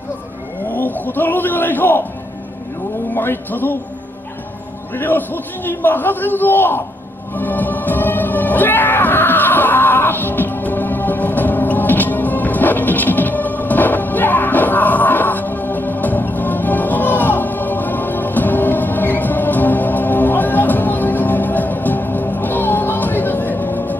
てくださいおお小太郎ではないか。よう参ったぞそれではそちに任せるぞ。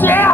お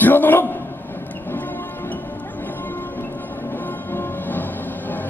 てはならん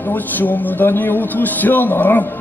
命を無駄に落としてはならん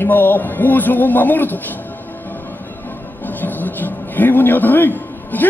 今は北条を守る時。引き続き警護に当たれ。行け。